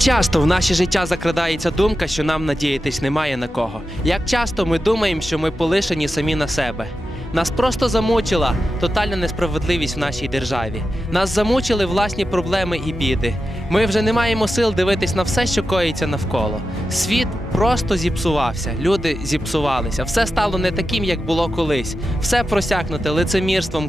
Часто в наше життя закрадається думка, що нам надіятись немає на кого? Як часто ми думаємо, що ми полишені самі на себе? Нас просто замучила тотальна несправедливість в нашій державі. Нас замучили власні проблеми і біди. Ми вже не маємо сил дивитись на все, що коїться навколо. Світ просто зіпсувався, люди зіпсувалися. Все стало не таким, як було колись. Все просякнуте лицемірством,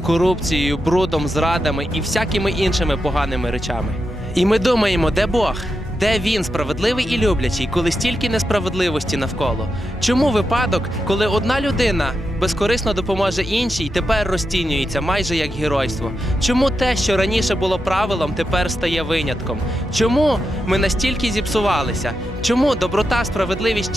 корупцією, брудом, зрадами і всякими іншими поганими речами. І ми думаємо, де Бог? Де він справедливий і люблячий, коли стільки несправедливості навколо? Чому випадок, коли одна людина безкорисно допоможе іншій, тепер розцінюється майже як геройство? Чому те, що раніше було правилом, тепер стає винятком? Чому ми настільки зіпсувалися? Чому доброта, справедливість,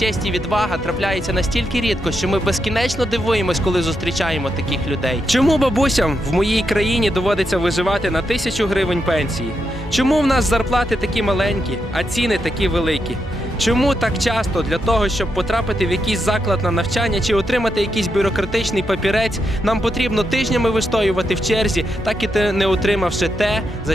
честь і відвага трапляється настільки рідко, що ми безкінечно дивуємось, коли зустрічаємо таких людей? Чому бабусям в моїй країні доводиться виживати на тисячу гривень пенсії? Чому в нас зарплати такі маленькі, а ціни такі великі? Чому так часто для того, щоб потрапити в якийсь заклад на навчання чи отримати якийсь бюрократичний папірець, нам потрібно тижнями вистоювати в черзі, так і не отримавши те, за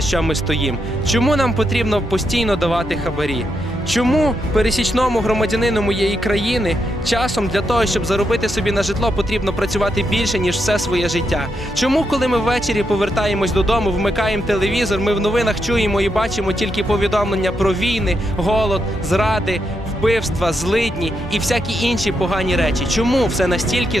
що ми стоїмо? Чому нам потрібно постійно давати хабарі? Чому пересічному громадянину моєї країни часом для того, щоб заробити собі на житло, потрібно працювати більше ніж все своє життя? Чому, коли ми ввечері повертаємось додому, вмикаємо телевізор, ми в новинах чуємо і бачимо тільки повідомлення про війни, голод, зради, вбивства, злидні і всякі інші погані речі? Чому все настільки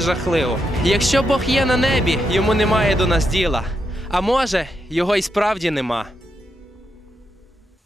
жахливо? Якщо Бог є на небі, йому немає до нас діла. А може, його і справді нема.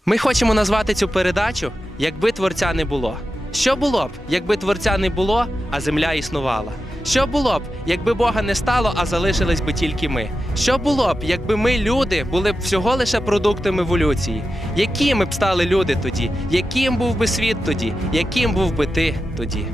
Ми хочемо назвати цю передачу Якби творця не було. Що було б, якби творця не було, а земля існувала? Що було б, якби Бога не стало, а залишились би тільки ми? Що було б, якби ми, люди, були б всього лише продуктом еволюції? Якими б стали люди тоді? Яким був би світ тоді? Яким був би ти тоді?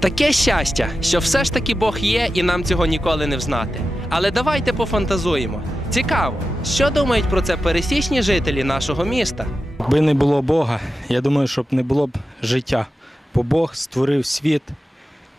Таке щастя, що все ж таки Бог є, і нам цього ніколи не взнати. Але давайте пофантазуємо. Цікаво, що думають про це пересічні жителі нашого міста? Якби не було Бога, я думаю, щоб не було б життя. Бо Бог створив світ,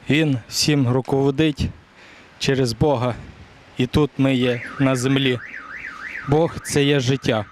Він всім руководить через Бога. І тут ми є на землі. Бог це є життя.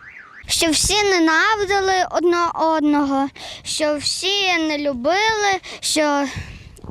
що всі ненавидили одне одного, що всі не любили, що,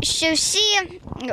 що всі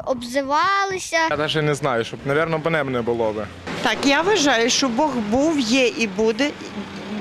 обзивалися. Я навіть не знаю, щоб, напевно, б не було би. Так, я вважаю, що Бог був, є і буде.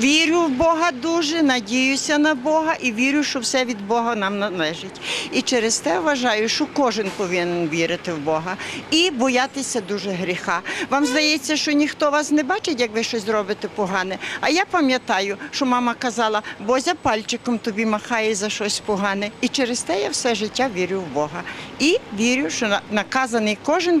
Вірю в Бога дуже, надіюся на Бога і вірю, що все від Бога нам належить. І через те вважаю, що кожен повинен вірити в Бога і боятися дуже гріха. Вам здається, що ніхто вас не бачить, як ви щось робите погане. А я пам'ятаю, що мама казала, Бозя пальчиком тобі махає за щось погане. І через те я все життя вірю в Бога. І вірю, що наказаний кожен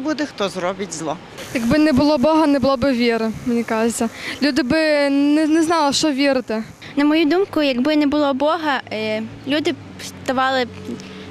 буде, хто зробить зло. Якби не було Бога, не було б віри, мені кажеться. Люди би не, не знали, що вірити. На мою думку, якби не було Бога, е, люди б ставали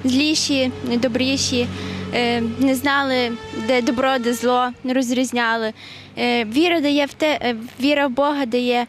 зліші, недобріші, е, не знали, де добро, де зло, не розрізняли. Е, Віра дає в те, віра в Бога дає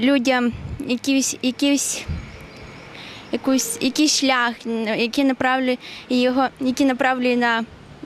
людям якийсь, якийсь, якусь, якийсь шлях, який направлює його, який направлює на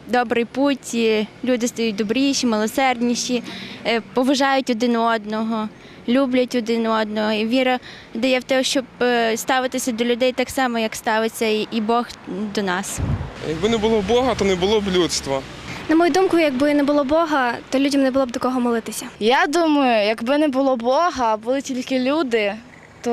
добрий путь. Люди стають добріші, милосердніші, поважають один одного люблять один одного. І віра дає в те, щоб е, ставитися до людей так само, як ставиться і і Бог до нас. Якби не було Бога, то не було б людства. На мою думку, якби не було Бога, то людям не було б до кого молитися. Я думаю, якби не було Бога, а були тільки люди, то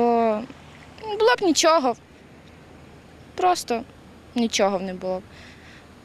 не було б нічого. Просто нічого б не було. б.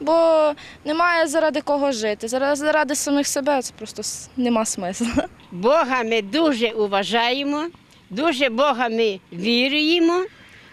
Бо немає заради кого жити. Заради, самих себе це просто нема смислу. Бога ми дуже уважаємо, дуже Бога ми віруємо,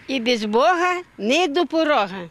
і без Бога не до порога.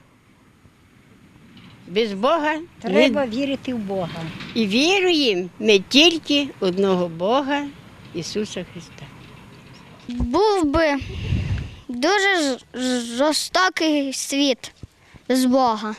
Без Бога Треба не... вірити в Бога. і віруємо ми тільки одного Бога Ісуса Христа. Був би дуже жорстокий світ з Бога.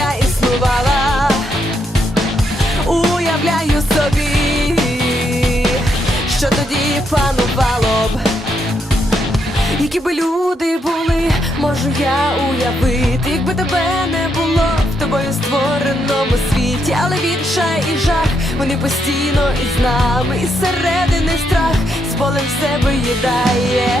Люди були, можу я уявити, якби тебе не було в тобою створеному світі, але відчай і жах, вони постійно із нами, і зсередини страх з болем все виїдає. їдає.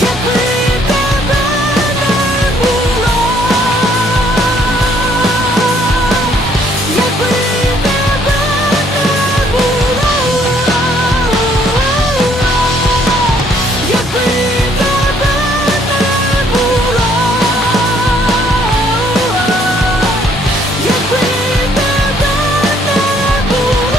Якби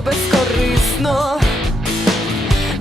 безкорисно,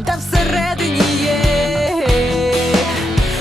та всередині є,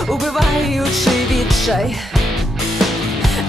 убиваючи відчай.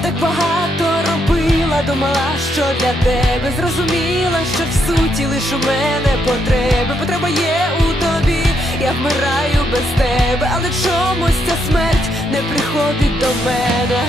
Так багато робила, думала, що для тебе зрозуміла, що в суті лиш у мене потреби. Потреба є у тобі, я вмираю без тебе, але чомусь ця смерть не приходить до мене.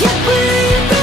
Якби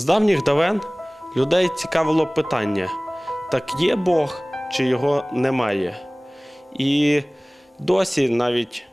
З давніх давен людей цікавило питання: так є Бог чи його немає? І досі навіть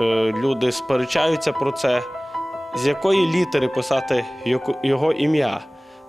е, люди сперечаються про це, з якої літери писати його- ім'я,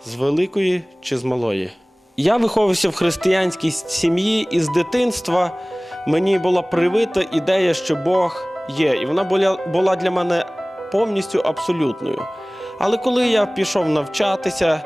з великої чи з малої. Я виховувався в християнській сім'ї і з дитинства мені була привита ідея, що Бог є, і вона була для мене повністю абсолютною. Але коли я пішов навчатися,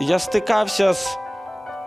я стикався з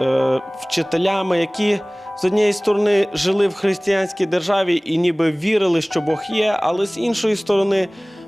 е, вчителями, які з однієї сторони жили в християнській державі і ніби вірили, що Бог є, але з іншої сторони,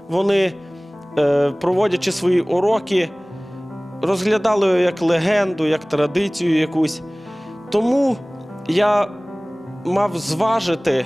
вони, е, проводячи свої уроки, розглядали його як легенду, як традицію якусь. Тому я мав зважити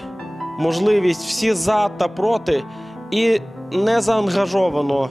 можливість всі за та проти і не заангажовано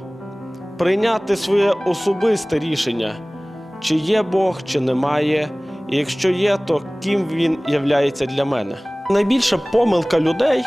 прийняти своє особисте рішення, чи є Бог, чи немає. І якщо є, то ким він являється для мене. Найбільша помилка людей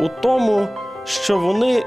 у тому, що вони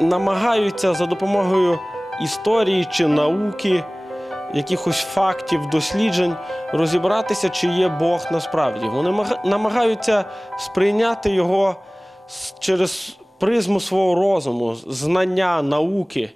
намагаються за допомогою історії чи науки, якихось фактів, досліджень розібратися, чи є Бог насправді. Вони намагаються сприйняти його через призму свого розуму, знання, науки.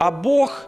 А Бог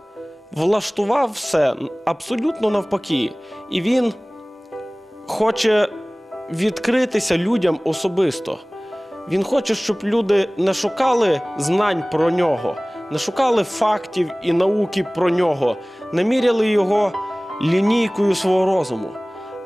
влаштував все абсолютно навпаки. І Він хоче відкритися людям особисто. Він хоче, щоб люди не шукали знань про нього, не шукали фактів і науки про нього, не міряли його лінійкою свого розуму,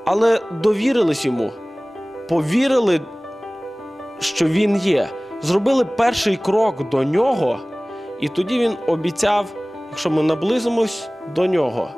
але довірились йому, повірили, що він є, зробили перший крок до нього, і тоді він обіцяв, якщо ми наблизимось до нього,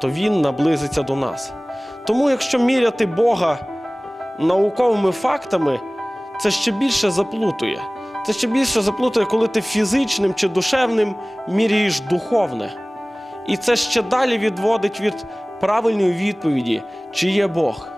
то Він наблизиться до нас. Тому, якщо міряти Бога науковими фактами, це ще більше заплутує. Це ще більше заплутує, коли ти фізичним чи душевним міряєш духовне. І це ще далі відводить від правильної відповіді, чи є Бог.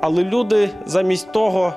Але люди замість того,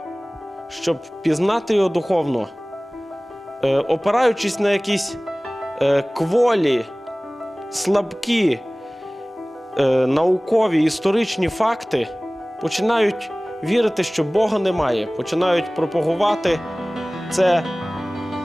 щоб пізнати його духовно, опираючись на якісь е, кволі, слабкі, е, наукові історичні факти, починають вірити, що Бога немає, починають пропагувати це.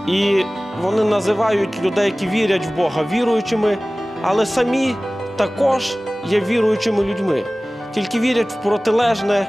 І вони називають людей, які вірять в Бога, віруючими, але самі також є віруючими людьми, тільки вірять в протилежне,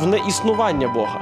в неіснування Бога,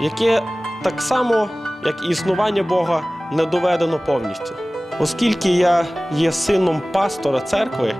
яке так само, як існування Бога, не доведено повністю. Оскільки я є сином пастора церкви,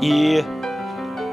і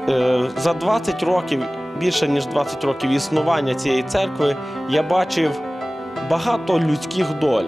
е, за 20 років, більше ніж 20 років існування цієї церкви, я бачив багато людських доль,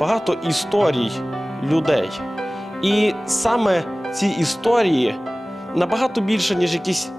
багато історій людей. І саме ці історії набагато більше, ніж якісь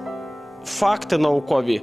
факти наукові,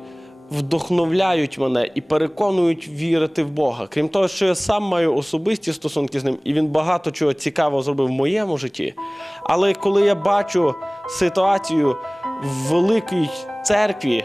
вдохновляють мене і переконують вірити в Бога. Крім того, що я сам маю особисті стосунки з ним, і він багато чого цікавого зробив в моєму житті. Але коли я бачу ситуацію в великій церкві,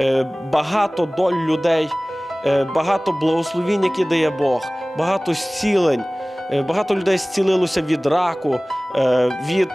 е, багато доль людей, е, багато благословінь, які дає Бог, багато зцілень, е, багато людей зцілилося від раку, від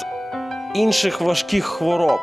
інших важких хвороб.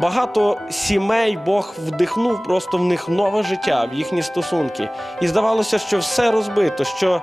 Багато сімей Бог вдихнув просто в них нове життя, в їхні стосунки. І здавалося, що все розбито, що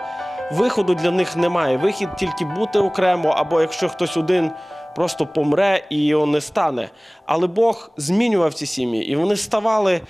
виходу для них немає. Вихід тільки бути окремо, або якщо хтось один просто помре і його не стане. Але Бог змінював ці сім'ї, і вони ставали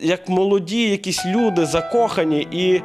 як молоді, якісь люди, закохані і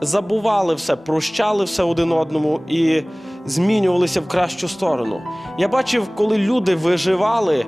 забували все, прощали все один одному і змінювалися в кращу сторону. Я бачив, коли люди виживали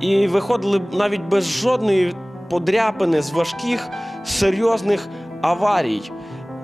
і виходили навіть без жодної подряпини з важких серйозних аварій.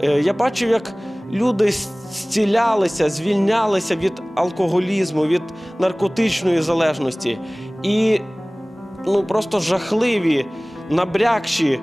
Е, Я бачив, як люди зцілялися, звільнялися від алкоголізму, від наркотичної залежності. І ну, просто жахливі, набрякші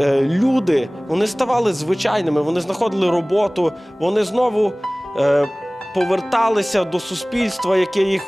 е, люди, вони ставали звичайними, вони знаходили роботу, вони знову е, поверталися до суспільства, яке їх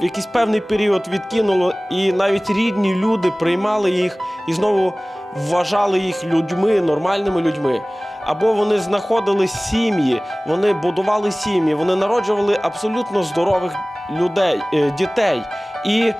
в якийсь певний період відкинуло, і навіть рідні люди приймали їх і знову вважали їх людьми, нормальними людьми. Або вони знаходили сім'ї, вони будували сім'ї, вони народжували абсолютно здорових людей, е, дітей. І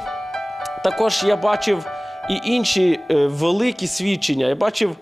також я бачив і інші е, великі свідчення. Я бачив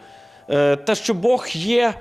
е, те, що Бог є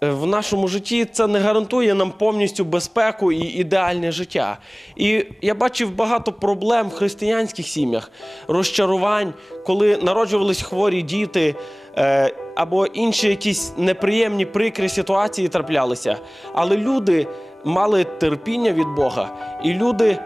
в нашому житті, це не гарантує нам повністю безпеку і ідеальне життя. І я бачив багато проблем в християнських сім'ях, розчарувань, коли народжувались хворі діти. е, Або інші якісь неприємні прикрі ситуації траплялися. Але люди мали терпіння від Бога, і люди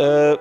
е,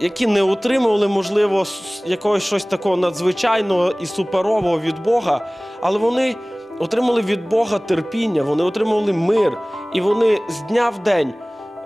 які не отримували, можливо, якогось щось такого надзвичайного і суперового від Бога, але вони отримали від Бога терпіння, вони отримували мир, і вони з дня в день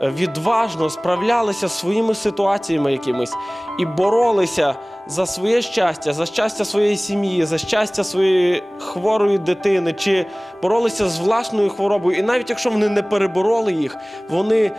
е, відважно справлялися зі своїми ситуаціями якимись і боролися за своє щастя, за щастя своєї сім'ї, за щастя своєї хворої дитини, чи боролися з власною хворобою. І навіть якщо вони не перебороли їх, вони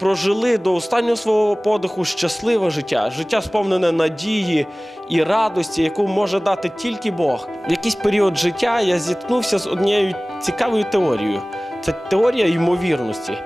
прожили до останнього свого подиху щасливе життя, життя сповнене надії і радості, яку може дати тільки Бог. В якийсь період життя я зіткнувся з однією цікавою теорією. Це теорія ймовірності.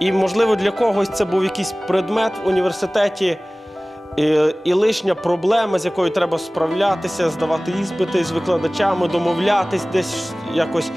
І, можливо, для когось це був якийсь предмет в університеті. І, і лишня проблема, з якою треба справлятися, здавати іспити з викладачами, домовлятись десь якось.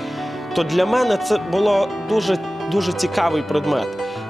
То для мене це було дуже, дуже цікавий предмет,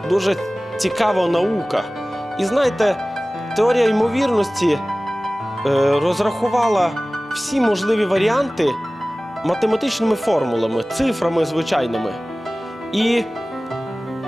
дуже цікава наука. І знаєте, теорія ймовірності е, розрахувала всі можливі варіанти математичними формулами, цифрами звичайними. І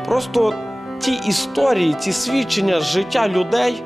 просто ті історії, ці свідчення з життя людей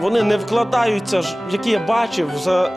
вони не вкладаються, які я бачив за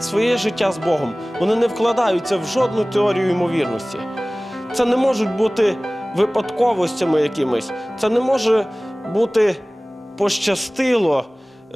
своє життя з Богом, вони не вкладаються в жодну теорію ймовірності. Це не можуть бути випадковостями якимись. Це не може бути пощастило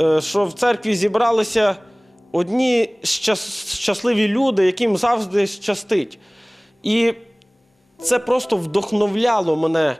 е, що в церкві зібралися одні щасливі люди, яким завжди щастить. І це просто вдохновляло мене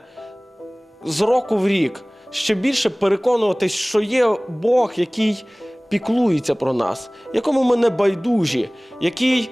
з року в рік ще більше переконуватись, що є Бог, який піклується про нас, якому ми не байдужі, який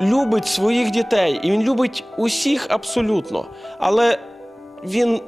любить своїх дітей, і він любить усіх абсолютно. Але він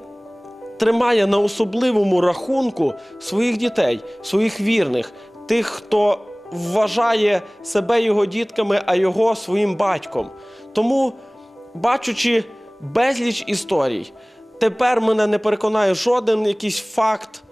тримає на особливому рахунку своїх дітей, своїх вірних, тих, хто вважає себе його дітками, а його своїм батьком. Тому, бачучи безліч історій, тепер мене не переконає жоден якийсь факт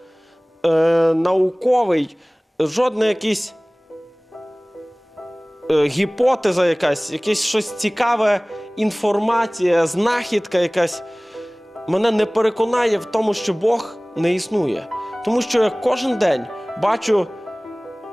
е, науковий, жодне якийсь гіпотеза якась, якесь щось цікаве інформація, знахідка якась мене не переконає в тому, що Бог не існує. Тому що я кожен день бачу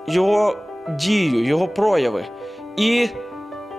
Його дію, Його прояви. І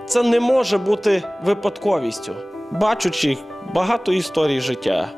це не може бути випадковістю. Бачучи багато історій життя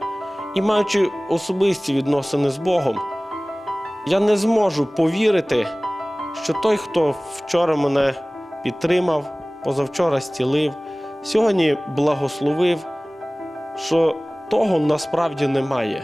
і маючи особисті відносини з Богом, я не зможу повірити, що той, хто вчора мене підтримав, позавчора стілив, сьогодні благословив, що того насправді немає.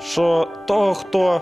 Що того, хто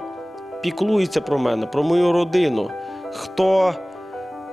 піклується про мене, про мою родину, хто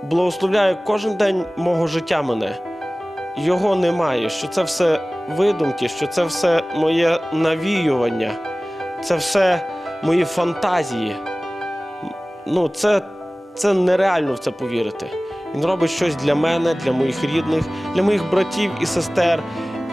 благословляє кожен день мого життя мене, його немає. Що це все видумки, що це все моє навіювання, це все мої фантазії. Ну, це, це нереально в це повірити. Він робить щось для мене, для моїх рідних, для моїх братів і сестер,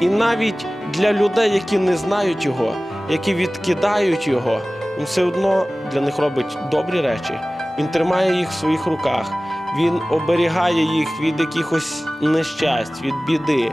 і навіть для людей, які не знають його, які відкидають його. Він все одно для них робить добрі речі. Він тримає їх в своїх руках, він оберігає їх від якихось нещасть, від біди,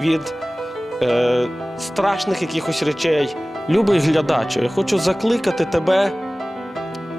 від е, страшних якихось речей. Любий глядачу, я хочу закликати тебе,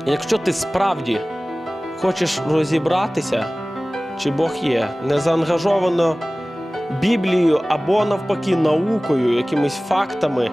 якщо ти справді хочеш розібратися, чи Бог є, не заангажовано Біблією або навпаки наукою, якимись фактами,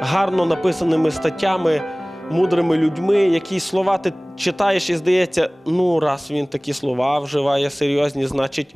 гарно написаними статтями, мудрими людьми, які слова ти читаєш і здається, ну, раз він такі слова вживає серйозні, значить,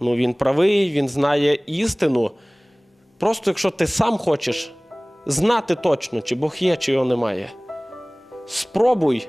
ну, він правий, він знає істину. Просто якщо ти сам хочеш знати точно, чи Бог є, чи його немає, спробуй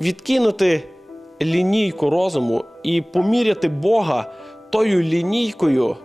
відкинути лінійку розуму і поміряти Бога тою лінійкою,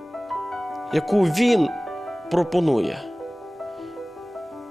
яку Він пропонує.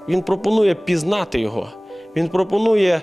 Він пропонує пізнати Його. Він пропонує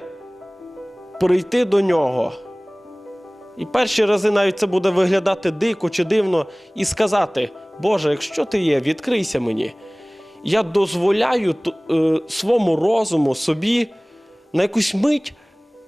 прийти до нього. І перші рази навіть це буде виглядати дико чи дивно, і сказати: Боже, якщо ти є, відкрийся мені. Я дозволяю е, своєму розуму собі на якусь мить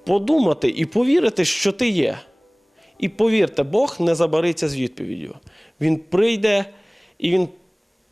подумати і повірити, що ти є. І повірте, Бог не забариться з відповіддю. Він прийде і Він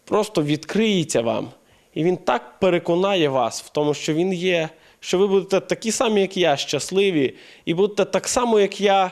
просто відкриється вам. І Він так переконає вас в тому, що Він є, що ви будете такі самі, як я, щасливі, і будете так само, як я,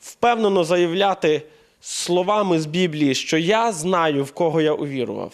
впевнено заявляти словами з Біблії, що я знаю, в кого я увірував.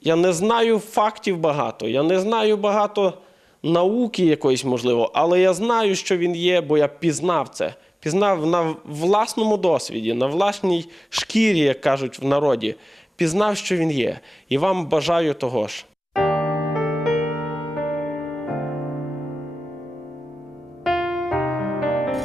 Я не знаю фактів багато, я не знаю багато науки якоїсь, можливо, але я знаю, що він є, бо я пізнав це. Пізнав на власному досвіді, на власній шкірі, як кажуть в народі. Пізнав, що він є. І вам бажаю того ж.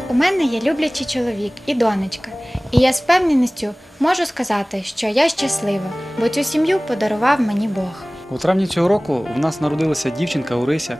У мене є люблячий чоловік і донечка, і я з впевненістю можу сказати, що я щаслива, бо цю сім'ю подарував мені Бог. У травні цього року в нас народилася дівчинка Орися,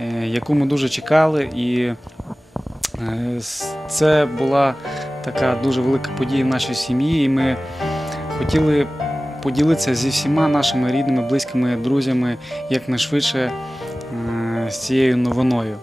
е, яку ми дуже чекали, і е, це була така дуже велика подія в нашій сім'ї. І ми хотіли поділитися зі всіма нашими рідними, близькими, друзями якнайшвидше е, з цією новиною.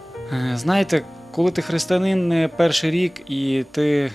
Знаєте, коли ти християнин не перший рік, і ти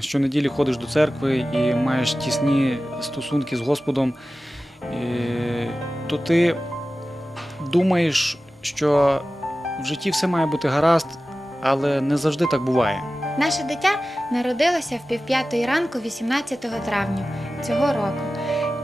щонеділі ходиш до церкви і маєш тісні стосунки з Господом, то ти думаєш, що в житті все має бути гаразд, але не завжди так буває. Наше дитя народилося в півп'ятої ранку, 18 травня цього року.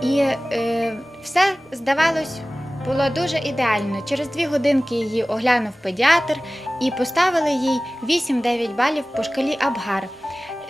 І е, все здавалось було дуже ідеально. Через дві годинки її оглянув педіатр і поставили їй 8-9 балів по шкалі Абгар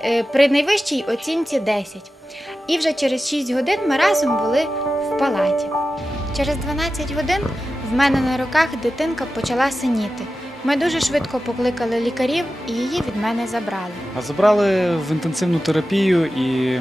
е, при найвищій оцінці 10. І вже через 6 годин ми разом були палаті. Через 12 годин в мене на руках дитинка почала синіти. Ми дуже швидко покликали лікарів і її від мене забрали. А забрали в інтенсивну терапію, і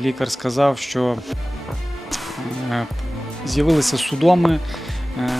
лікар сказав, що е, з'явилися судоми, е,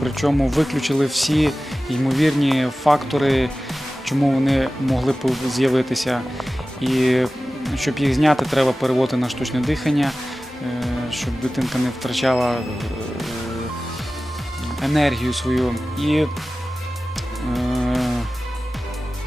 причому виключили всі ймовірні фактори, чому вони могли з'явитися. І щоб їх зняти, треба переводити на штучне дихання, щоб дитинка не втрачала е, енергію свою. І е,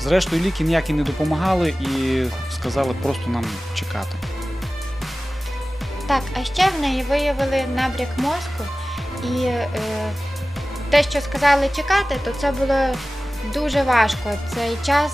Зрештою, ліки ніякі не допомагали і сказали просто нам чекати. Так, а ще в неї виявили набряк мозку, і е, те, що сказали чекати, то це було дуже важко. Цей час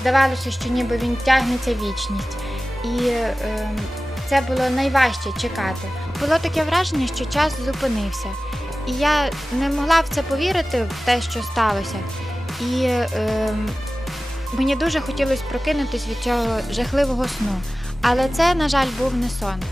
здавалося, що ніби він тягнеться вічність. І е, це було найважче чекати. Було таке враження, що час зупинився. І я не могла в це повірити, в те, що сталося. І е, мені дуже хотілося прокинутися від цього жахливого сну. Але це, на жаль, був не сон.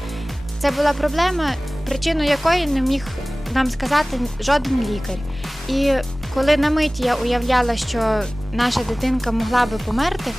Це була проблема, причину якої не міг нам сказати жоден лікар. І коли на мить я уявляла, що наша дитинка могла би померти,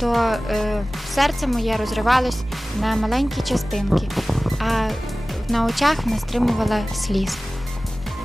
то е, серце моє розривалось на маленькі частинки, а на очах не стримувала сліз.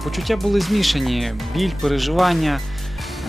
Почуття були змішані, біль, переживання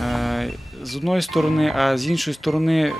е, з одної сторони, а з іншої сторони е,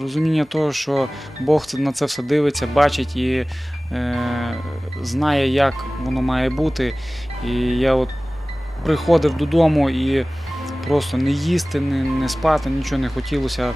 розуміння того, що Бог на це все дивиться, бачить і е, знає, як воно має бути. І я от приходив додому і просто не їсти, не, не спати, нічого не хотілося.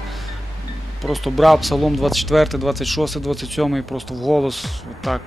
Просто брав псалом 24, 26, 27 і просто в голос, так,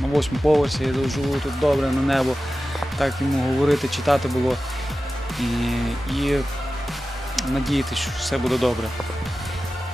ну, на восьмому поверсі, я живу тут добре на небо так йому говорити, читати було і, і надіятися, що все буде добре.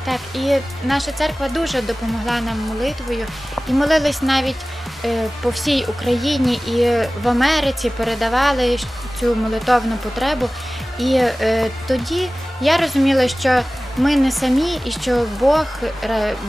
Так, і наша церква дуже допомогла нам молитвою і молились навіть е, по всій Україні і в Америці передавали цю молитовну потребу. І е, тоді я розуміла, що ми не самі, і що Бог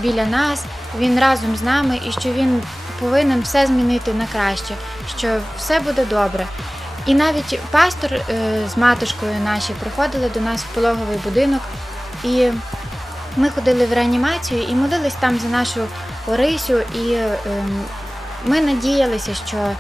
біля нас, Він разом з нами, і що Він повинен все змінити на краще, що все буде добре. І навіть пастор е, з матушкою наші приходили до нас в пологовий будинок. І ми ходили в реанімацію і молились там за нашу Орисю, і е, ми надіялися, що е,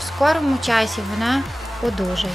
в скорому часі вона одужає.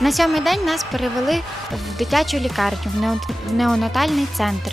На сьомий день нас перевели в дитячу лікарню, в неонатальний центр.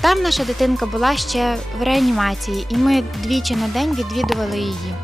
Там наша дитинка була ще в реанімації, і ми двічі на день відвідували її.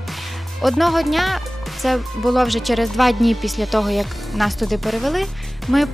Одного дня, це було вже через два дні після того, як нас туди перевели, ми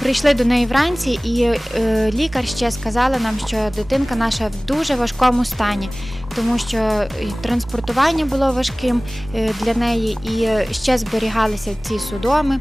прийшли до неї вранці, і е, лікар ще сказала нам, що дитинка наша в дуже важкому стані, тому що транспортування було важким е, для неї, і е, ще зберігалися ці судоми,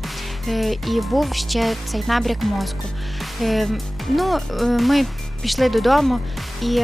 і був ще цей набряк мозку. Ну, ми пішли додому, і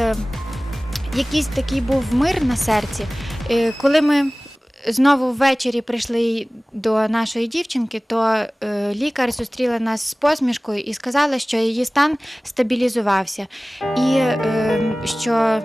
якийсь такий був мир на серці. Коли ми знову ввечері прийшли до нашої дівчинки, то е, лікар зустріла нас з посмішкою і сказала, що її стан стабілізувався, і е, що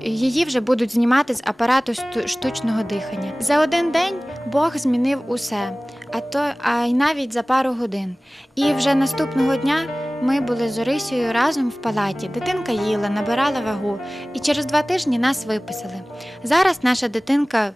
її вже будуть знімати з апарату штучного дихання. За один день Бог змінив усе, а то а й навіть за пару годин. І вже наступного дня ми були з Орисією разом в палаті. Дитинка їла, набирала вагу, і через два тижні нас виписали. Зараз наша дитинка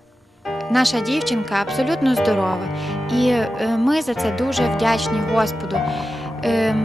наша дівчинка абсолютно здорова, і е, ми за це дуже вдячні Господу. Е,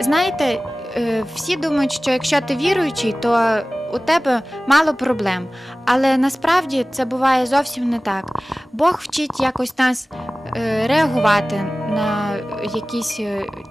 знаєте, е, всі думають, що якщо ти віруючий, то у тебе мало проблем. Але насправді це буває зовсім не так. Бог вчить якось нас е, реагувати на якісь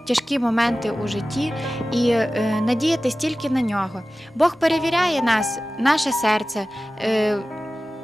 тяжкі моменти у житті і надіятись тільки на нього. Бог перевіряє нас, наше серце.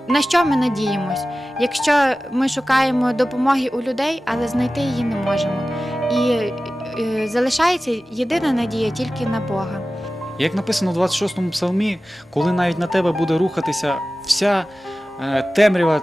На що ми надіємось, якщо ми шукаємо допомоги у людей, але знайти її не можемо. І е, залишається єдина надія тільки на Бога. Як написано в 26-му псалмі, коли навіть на тебе буде рухатися вся е, темрява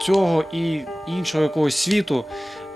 цього і іншого якогось світу,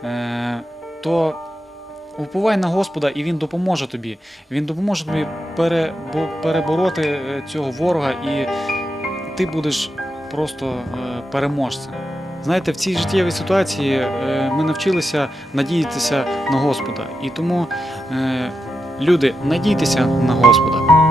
е, то уповай на Господа, і Він допоможе тобі. Він допоможе тобі перебороти цього ворога, і ти будеш просто е, переможцем. Знаєте, в цій життєвій ситуації е, ми навчилися надіятися на Господа. І тому, е, люди, надійтеся на Господа.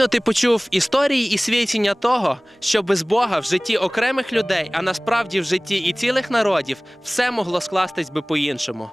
Щойно ти почув історії і свідчення того, що без Бога в житті окремих людей, а насправді в житті і цілих народів, все могло скластись би по-іншому.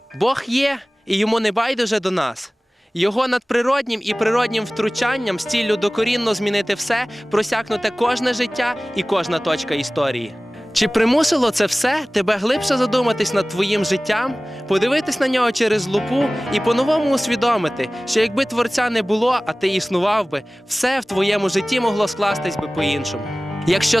Бог є, і йому не байдуже до нас. Його надприроднім і природнім втручанням з ціллю докорінно змінити все, просякнуте кожне життя і кожна точка історії. Чи примусило це все тебе глибше задуматись над твоїм життям, подивитись на нього через лупу і по-новому усвідомити, що якби творця не було, а ти існував би, все в твоєму житті могло скластись би по-іншому? Якщо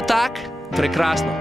так, прекрасно.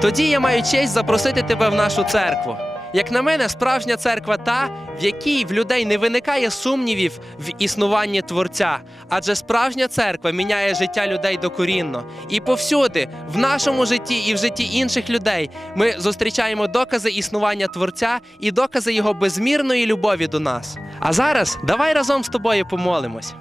Тоді я маю честь запросити тебе в нашу церкву. Як на мене, справжня церква та, в якій в людей не виникає сумнівів в існуванні Творця, адже справжня церква міняє життя людей докорінно. І повсюди, в нашому житті і в житті інших людей, ми зустрічаємо докази існування Творця і докази його безмірної любові до нас. А зараз давай разом з тобою помолимось.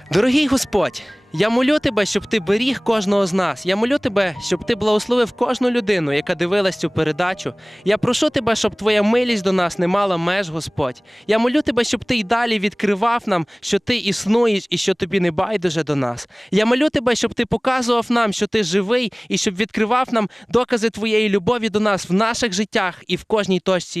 Дорогий Господь, я молю тебе, щоб ти беріг кожного з нас. Я молю тебе, щоб ти благословив кожну людину, яка дивилась цю передачу. Я прошу тебе, щоб твоя милість до нас не мала меж, Господь. Я молю тебе, щоб ти й далі відкривав нам, що ти існуєш і що тобі не байдуже до нас. Я молю тебе, щоб ти показував нам, що ти живий, і щоб відкривав нам докази твоєї любові до нас в наших життях і в кожній точці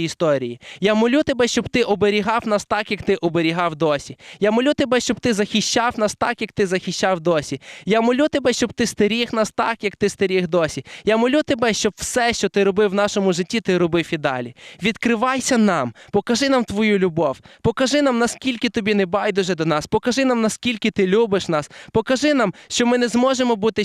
історії. Я молю тебе, щоб ти оберігав нас так, як ти оберігав досі. Я молю тебе, щоб ти захищав нас так, як ти захищав досі. Я молю тебе, щоб ти стеріг нас так, як ти стеріг досі. Я молю тебе, щоб все, що ти робив в нашому житті, ти робив і далі. Відкривайся нам, покажи нам твою любов, покажи нам, наскільки тобі не байдуже до нас, покажи нам, наскільки ти любиш нас, покажи нам, що ми не зможемо бути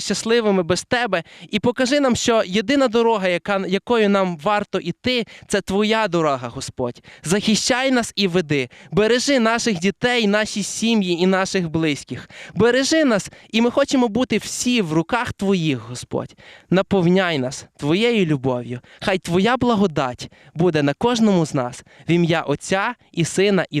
щасливими без тебе, і покажи нам, що єдина дорога, яка, якою нам варто іти, це твоя дорога, Господь. Захищай нас і веди. Бережи наших дітей, наші сім'ї і наших близьких. Бережи і ми хочемо бути всі в руках Твоїх, Господь. Наповняй нас Твоєю любов'ю. Хай Твоя благодать буде на кожному з нас в ім'я Отця і Сина і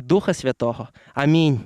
Духа Святого. Амінь.